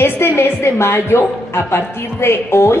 Este mes de mayo, a partir de hoy,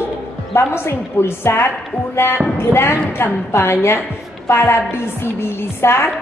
vamos a impulsar una gran campaña para visibilizar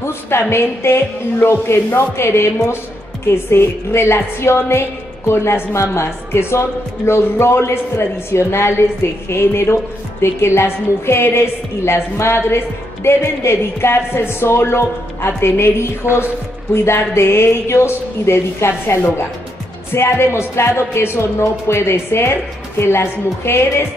justamente lo que no queremos que se relacione con las mamás, que son los roles tradicionales de género, de que las mujeres y las madres deben dedicarse solo a tener hijos, cuidar de ellos y dedicarse al hogar. Se ha demostrado que eso no puede ser, que las mujeres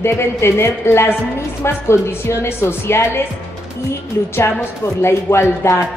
deben tener las mismas condiciones sociales y luchamos por la igualdad.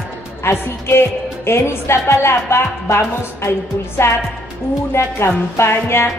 Así que en Iztapalapa vamos a impulsar una campaña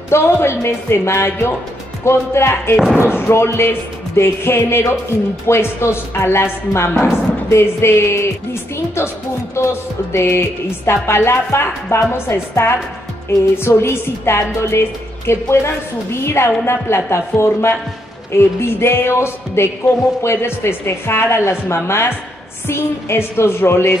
todo el mes de mayo contra estos roles de género impuestos a las mamás. Desde distintos puntos de Iztapalapa vamos a estar eh, solicitándoles que puedan subir a una plataforma eh, videos de cómo puedes festejar a las mamás sin estos roles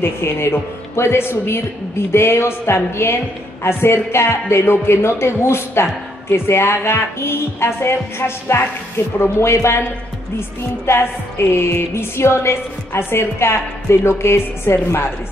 de género. Puedes subir videos también acerca de lo que no te gusta que se haga y hacer hashtag que promuevan distintas eh, visiones acerca de lo que es ser madres.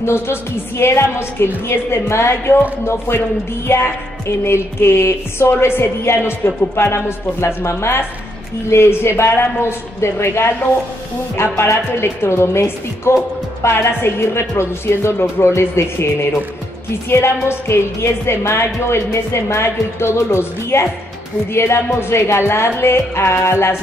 Nosotros quisiéramos que el 10 de mayo no fuera un día en el que solo ese día nos preocupáramos por las mamás y les lleváramos de regalo un aparato electrodoméstico para seguir reproduciendo los roles de género. Quisiéramos que el 10 de mayo, el mes de mayo y todos los días pudiéramos regalarle a las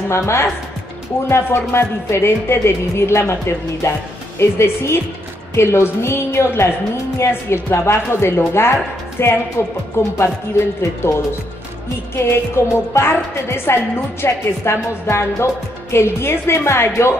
mamás una forma diferente de vivir la maternidad. Es decir, que los niños, las niñas y el trabajo del hogar sean compartido entre todos. Y que como parte de esa lucha que estamos dando, que el 10 de mayo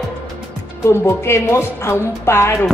convoquemos a un paro,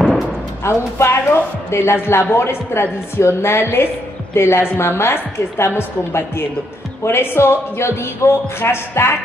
a un paro de las labores tradicionales de las mamás que estamos combatiendo. Por eso yo digo hashtag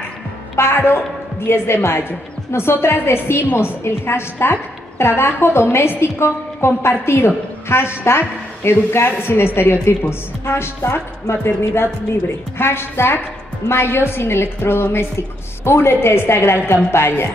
paro 10 de mayo. Nosotras decimos el hashtag trabajo doméstico compartido. Hashtag educar sin estereotipos. Hashtag maternidad libre. Hashtag mayo sin electrodomésticos. Únete a esta gran campaña.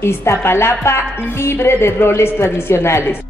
Iztapalapa libre de roles tradicionales.